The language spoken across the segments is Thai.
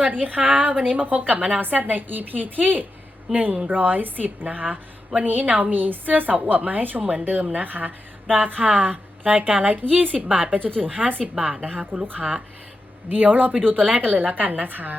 สวัสดีค่ะ วันนี้มาพบกับมะนาวแซดใน EP ที่ 110 นะคะ วันนี้นาวมีเสื้อเสาอวบมาให้ชมเหมือนเดิมนะคะ ราคารายการละ 20 บาทไปจนถึง 50 บาทนะคะ คุณลูกค้า เดี๋ยวเราไปดูตัวแรกกันเลยแล้วกันนะคะ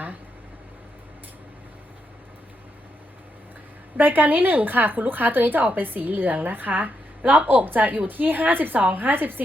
รายการที่หนึ่งค่ะ คุณลูกค้าตัวนี้จะออกเป็นสีเหลืองนะคะ รอบอกจะอยู่ที่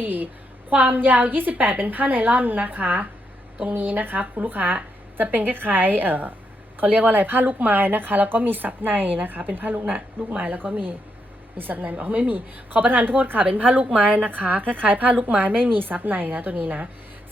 52 54 ความยาว 28 เป็นผ้าไนล่อนนะคะ ตรงนี้นะคะคุณลูกค้า จะเป็นคล้ายๆเออเขาเรียกว่าอะไรผ้าลูกไม้นะคะ แล้วก็มีซับในนะคะ เป็นผ้าลูกนะลูกไม้แล้วก็มีมีซับในไหมอ๋อไม่มีขอประทานโทษค่ะเป็นผ้าลูกไม้นะคะ คล้ายๆ ผ้าลูกไม้ไม่มีซับในนะตัวนี้นะ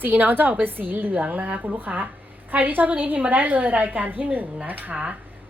สีน้องจะออกเป็นสีเหลืองนะคะ คุณลูกค้าใครที่ชอบตัวนี้พิมพ์มาได้เลยรายการที่หนึ่งนะคะ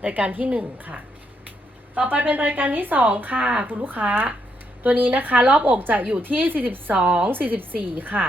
รายการที่หนึ่งค่ะ ต่อไปเป็นรายการที่สองค่ะ คุณลูกค้า ตัวนี้นะคะ รอบอกจะอยู่ที่42 44 ค่ะ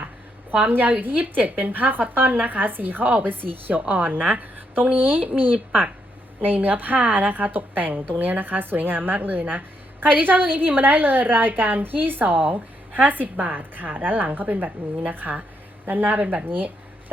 ความยาวอยู่ที่ 27 เป็นผ้าคอตตอนนะคะ สีเขาออกเป็นสีเขียวอ่อนนะ ตรงนี้มีปักในเนื้อผ้านะคะ ตกแต่งตรงเนี้ยนะคะ สวยงามมากเลยนะ ใครที่ชอบตัวนี้พิมพ์มาได้เลยรายการที่ 2 50 บาทค่ะ ด้านหลังเขาเป็นแบบนี้นะคะ ด้านหน้าเป็นแบบนี้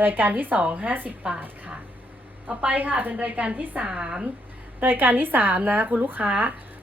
รายการที่ 2 50 บาทค่ะ ต่อไปค่ะเป็นรายการที่ 3 รายการที่ 3 นะคุณลูกค้า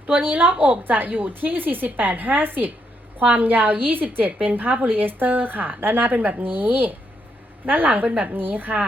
ตัวนี้รอบอกจะอยู่ที่ 48 50 ความยาว 27 เป็นผ้าโพลีเอสเตอร์ค่ะ ด้านหน้าเป็นแบบนี้ ด้านหลังเป็นแบบนี้ค่ะ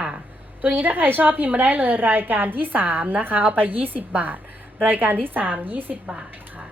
ตัวนี้ถ้าใครชอบพิมพ์มาได้เลยรายการที่ 3 นะคะ เอาไป 20 บาท รายการที่ 3 20 บาทค่ะ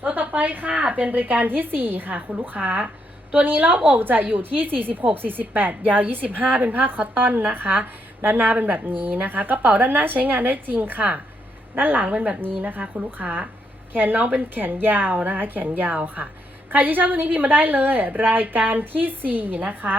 ตัวต่อไปค่ะเป็นรายการทีสี่ 4 ค่ะ คุณลูกค้า ตัวนี้รอบอกจะอยู่ที่ 46 48 ยาว 25 เป็นผ้าคอตตอนนะคะ ด้านหน้าเป็นแบบนี้นะคะกระเป๋าด้านหน้าใช้งานได้จริงค่ะ ด้านหลังเป็นแบบนี้นะคะ คุณลูกค้า แขนน้องเป็นแขนยาวนะคะ แขนยาวค่ะ ใครที่ชอบตัวนี้พิมพ์มาได้เลย รายการทีสี่4นะคะ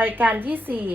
รายการที่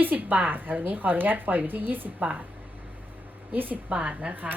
4 20 บาทค่ะตัวนี้ขออนุญาตปล่อยอยู่ที่ 20 บาท 20 บาทนะคะ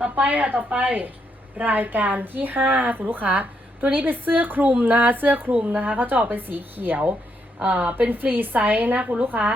ต่อไปอะต่อไปรายการที่ 5 คุณลูกค้า ตัวนี้เป็นเสื้อคลุมนะคะเสื้อคลุมนะคะเขาจะออกเป็นสีเขียวเอ่อเป็นฟรีไซส์นะคุณลูกค้า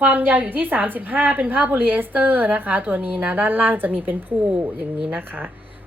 ความยาวอยู่ที่ 35 เป็นผ้าโพลีเอสเตอร์นะคะ ตัวนี้นะ ด้านล่างจะมีเป็นผู้อย่างนี้นะคะ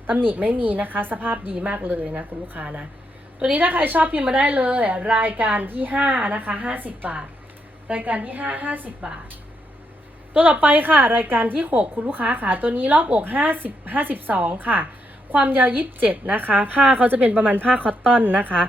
ตำหนิไม่มีนะคะ สภาพดีมากเลยนะคุณลูกค้านะ ตัวนี้ถ้าใครชอบพิมพ์มาได้เลย รายการที่5นะคะ50บาท รายการที่5 50บาท ตัวต่อไปค่ะ รายการที่6คุณลูกค้าค่ะ ตัวนี้รอบอก50 52ค่ะ ความยาว27นะคะ ผ้าเขาจะเป็นประมาณผ้าคอตตอนนะคะ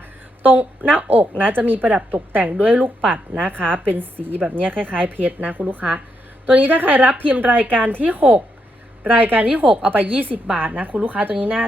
ตรงหน้าอกนะจะมีประดับตกแต่งด้วยลูกปัดนะคะ เป็นสีแบบนี้คล้ายๆเพชรนะคุณลูกค้า ตัวนี้ถ้าใครรับพิมพ์รายการที่6 รายการที่ 6 เอาไป 20 บาทนะ คุณลูกค้าตัวนี้น่า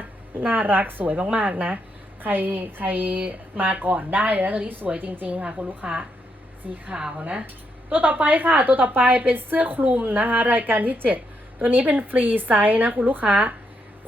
น่ารักสวยมากๆนะ ใครใครมาก่อนได้เลยนะตัวนี้สวยจริง ๆ ค่ะ คุณลูกค้าสีขาวนะ ตัวต่อไปค่ะ ตัวต่อไปเป็นเสื้อคลุมนะคะ รายการที่ 7 ตัวนี้เป็นฟรีไซส์นะคุณลูกค้า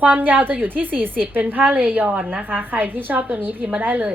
ความยาวจะอยู่ที่ 40 เป็นผ้าเลยอนนะคะ ใครที่ชอบตัวนี้พิมพ์มาได้เลย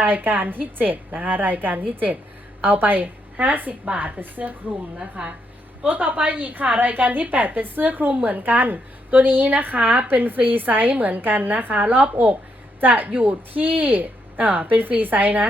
รายการที่ 7 นะคะ รายการที่ 7 เอาไป 50 บาทเป็นเสื้อคลุมนะคะ ตัวต่อไปอีกค่ะรายการที่ 8 เป็นเสื้อคลุมเหมือนกัน ตัวนี้นะคะเป็นฟรีไซส์เหมือนกันนะคะ รอบอกจะอยู่ที่อ่าเป็นฟรีไซส์นะ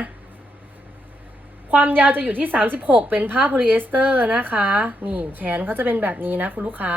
ความยาวจะอยู่ที่ 36 เป็นผ้าโพลีเอสเตอร์นะคะนี่แขนเขาจะเป็นแบบนี้นะคุณลูกค้า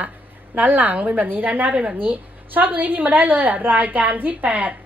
ด้านหลังเป็นแบบนี้ด้านหน้าเป็นแบบนี้ ชอบตัวนี้พิมพ์มาได้เลยอะรายการที่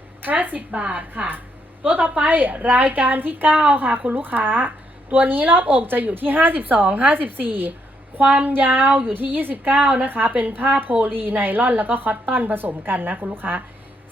8 50 บาทค่ะ ตัวต่อไปรายการที่ 9 ค่ะ คุณลูกค้า ตัวนี้รอบอกจะอยู่ที่ 52 54 ความยาวอยู่ที่ 29 นะคะ เป็นผ้าโพลีไนล่อนแล้วก็คอตตอนผสมกันนะคุณลูกค้า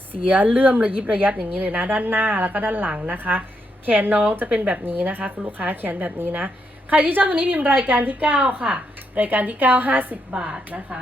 เสียเลื่อมระยิบระยับอย่างนี้เลยนะ ด้านหน้าแล้วก็ด้านหลังนะคะ แขนน้องจะเป็นแบบนี้นะคะ คุณลูกค้าแขนแบบนี้นะ ใครที่ชอบตัวนี้พิมพ์รายการที่ 9 ค่ะ รายการที่ 9 50 บาทนะคะ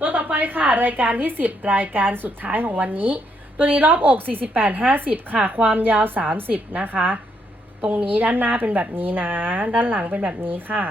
ตัวต่อไปค่ะ รายการที่ 10 รายการสุดท้ายของวันนี้ ตัวนี้รอบอก 48 50 ค่ะ ความยาว 30 นะคะ ตรงนี้ด้านหน้าเป็นแบบนี้นะ ด้านหลังเป็นแบบนี้ค่ะ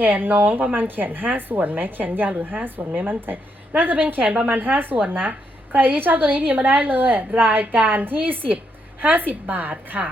แขนน้องประมาณแขน5ส่วนไหมแขนยาวหรือ5ส่วนไม่มั่นใจ น่าจะเป็นแขนประมาณ5ส่วนนะ ใครที่ชอบตัวนี้พิมพ์มาได้เลย รายการที่10 50บบาทค่ะ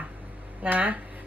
นะ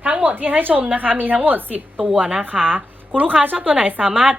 ทั้งหมดที่ให้ชมนะคะ มีทั้งหมด10ตัวนะคะ คุณลูกค้าชอบตัวไหนสามารถ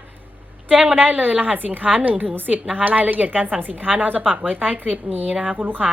แจ้งมาได้เลยรหัสสินค้า1ถึง10นะคะ รายละเอียดการสั่งสินค้าเราจะปักไว้ใต้คลิปนี้นะคะ คุณลูกค้า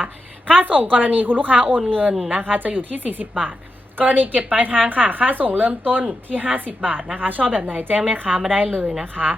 ค่าส่งกรณีคุณลูกค้าโอนเงินนะคะ จะอยู่ที่ 40 บาท กรณีเก็บปลายทางค่ะ ค่าส่งเริ่มต้นที่ 50 บาทนะคะ ชอบแบบไหนแจ้งแม่ค้ามาได้เลยนะคะ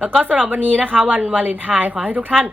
แล้วก็สำหรับวันนี้นะคะ วันวาเลนไทน์ขอให้ทุกท่าน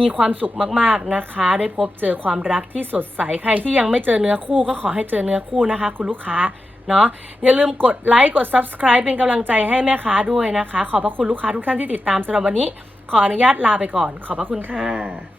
มีความสุขมากๆนะคะ ได้พบเจอความรักที่สดใส ใครที่ยังไม่เจอเนื้อคู่ก็ขอให้เจอเนื้อคู่นะคะ คุณลูกค้าเนาะอย่าลืมกดไลค์กด subscribe เป็นกำลังใจให้แม่ค้าด้วยนะคะ ขอบพระคุณลูกค้าทุกท่านที่ติดตามสำหรับวันนี้ ขออนุญาตลาไปก่อน ขอบพระคุณค่ะ